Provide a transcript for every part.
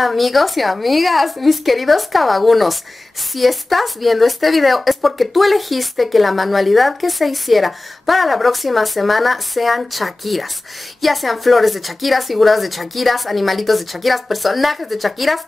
amigos y amigas, mis queridos cabagunos. Si estás viendo este video es porque tú elegiste que la manualidad que se hiciera para la próxima semana sean chaquiras. Ya sean flores de chaquiras, figuras de chaquiras, animalitos de chaquiras, personajes de chaquiras,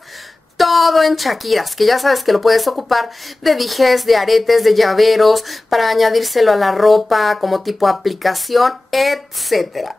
todo en chaquiras, que ya sabes que lo puedes ocupar de dijes, de aretes, de llaveros, para añadírselo a la ropa como tipo aplicación, etcétera.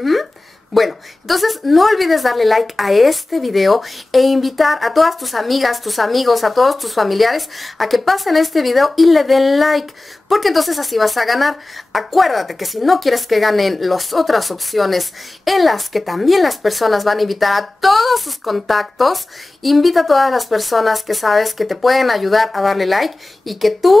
Bueno, entonces no olvides darle like a este video e invitar a todas tus amigas, tus amigos, a todos tus familiares a que pasen este video y le den like, porque entonces así vas a ganar. Acuérdate que si no quieres que ganen las otras opciones en las que también las personas van a invitar a todos sus contactos, invita a todas las personas que sabes que te pueden ayudar a darle like y que tú,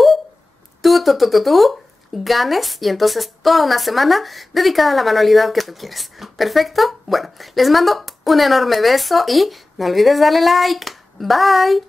tú, tú, tú, tú, tú, ganes y entonces toda una semana dedicada a la manualidad que tú quieres. ¿Perfecto? Bueno, les mando un enorme beso y no olvides darle like. Bye.